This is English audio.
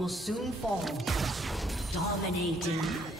Will soon fall. Dominating.